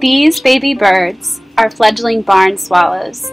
These baby birds are fledgling barn swallows.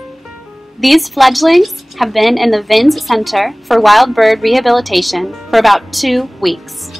These fledglings have been in the VINS Center for Wild Bird Rehabilitation for about two weeks.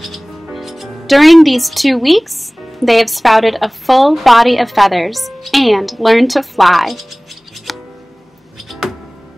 During these two weeks, they have sprouted a full body of feathers and learned to fly.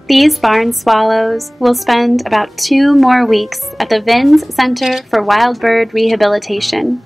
These barn swallows will spend about two more weeks at the VINS Center for Wild Bird Rehabilitation.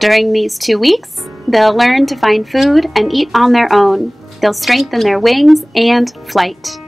During these two weeks, they'll learn to find food and eat on their own. They'll strengthen their wings and flight.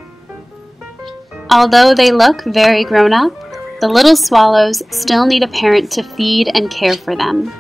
Although they look very grown up, the little swallows still need a parent to feed and care for them.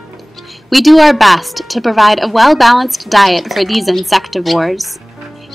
We do our best to provide a well balanced diet for these insectivores.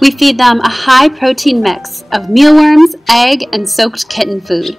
We feed them a high protein mix of mealworms, egg, and soaked kitten food.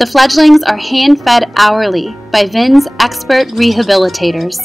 The fledglings are hand fed hourly by VINS expert rehabilitators.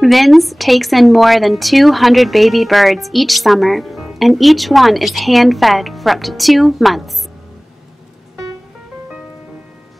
VINS takes in more than 200 baby birds each summer, and each one is hand fed for up to two months.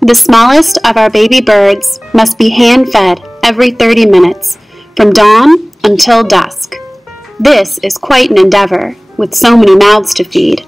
The smallest of our baby birds must be hand fed every 30 minutes, from dawn until dusk. This is quite an endeavor, with so many mouths to feed.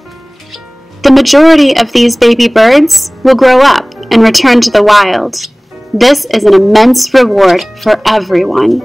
The majority of these baby birds will grow up and return to the wild. This is an immense reward for everyone.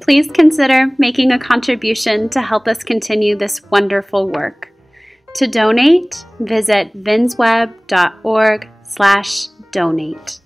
Please consider making a contribution to help us continue this wonderful work. To donate, visit vinsweb.org slash donate.